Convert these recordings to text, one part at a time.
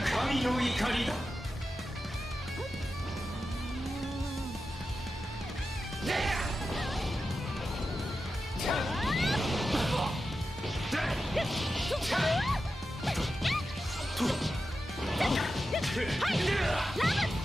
神の怒りだ。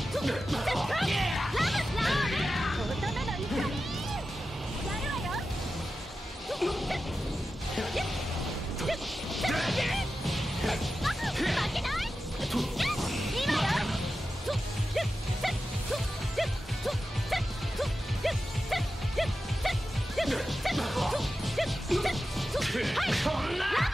そこ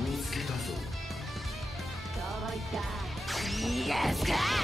見つけたぞ。どこ行った。逃がすか？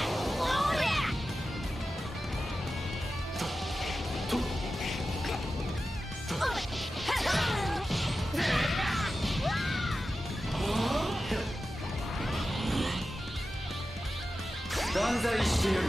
罪してやる。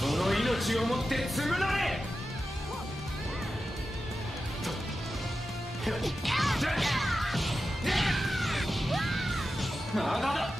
その命をもって償え。まだだ。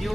よ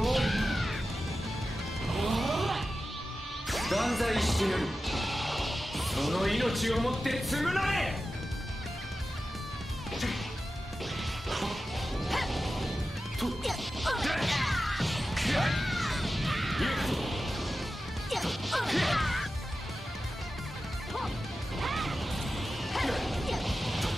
断罪してやる。その命をもって償え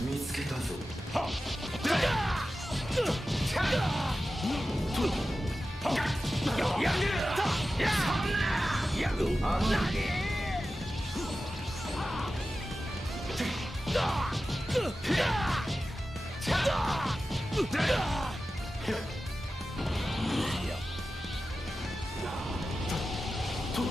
見つけたぞ。あの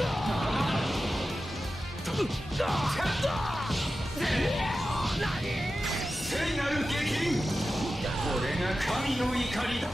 聖なる激鱗これが神の怒りだ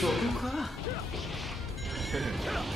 そこか。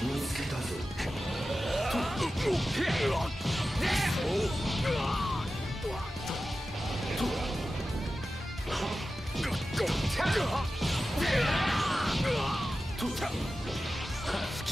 見つけたぞ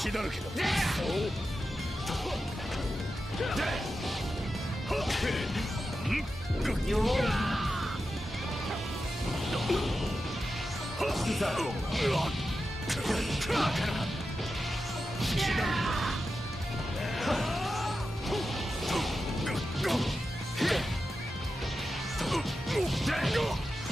隙だらけだ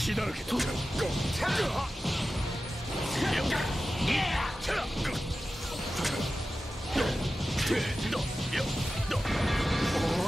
血だらけだ面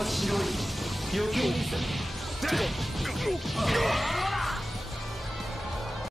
白い。余計に